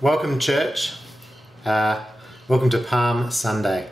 Welcome, church. Uh, welcome to Palm Sunday.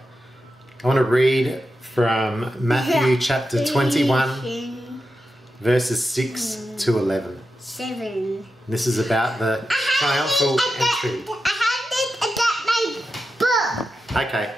I want to read from Matthew chapter 21, verses 6 to 11. Seven. This is about the triumphal entry. I have to get my book. Okay,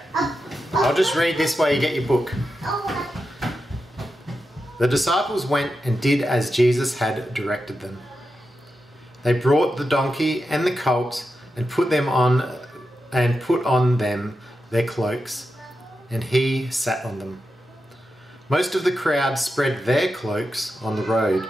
I'll just read this while you get your book. Oh, The disciples went and did as Jesus had directed them. They brought the donkey and the colt and put them on and put on them their cloaks, and he sat on them. Most of the crowd spread their cloaks on the road,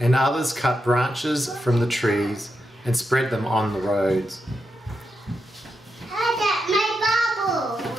and others cut branches from the trees and spread them on the roads. I got my Bible.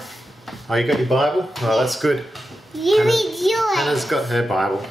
Oh, you got your Bible? Oh, that's good. You Hannah- read yours. Hannah's got her Bible.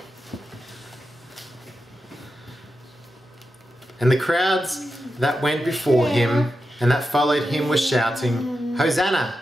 And the crowds that went before him and that followed him were shouting, Hosanna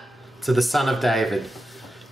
to the Son of David.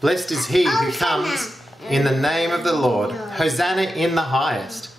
Blessed is he who comes in the name of the Lord. Hosanna in the highest.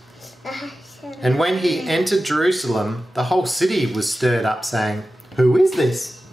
And when he entered Jerusalem, the whole city was stirred up, saying, Who is this?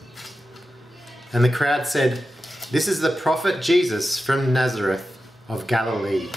And the crowd said, This is the prophet Jesus from Nazareth of Galilee.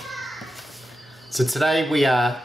So today we are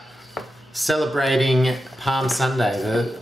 celebrating Palm Sunday, the,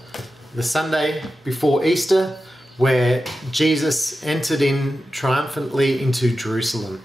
the Sunday before Easter, where Jesus entered in triumphantly into Jerusalem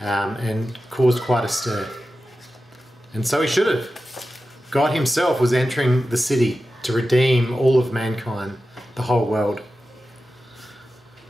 um, and caused quite a stir. And so he should have. God Himself was entering the city to redeem all of mankind, the whole world.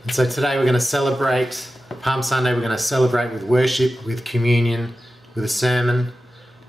And so today we're going to celebrate Palm Sunday, we're going to celebrate with worship, with communion, with a sermon,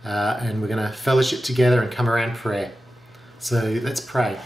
uh, and we're going to fellowship together and come around prayer. So let's pray.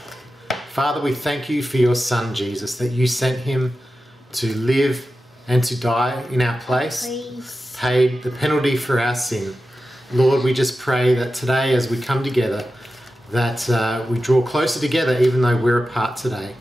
Father, we thank you for your Son Jesus, that you sent him to live and to die in our place Please. paid the penalty for our sin. Lord, we just pray that today, as we come together, that uh, we draw closer together, even though we're apart today.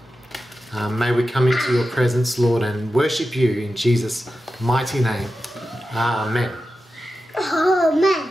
Um, may we come into your presence, Lord, and worship you in Jesus' mighty name. Amen. Oh man.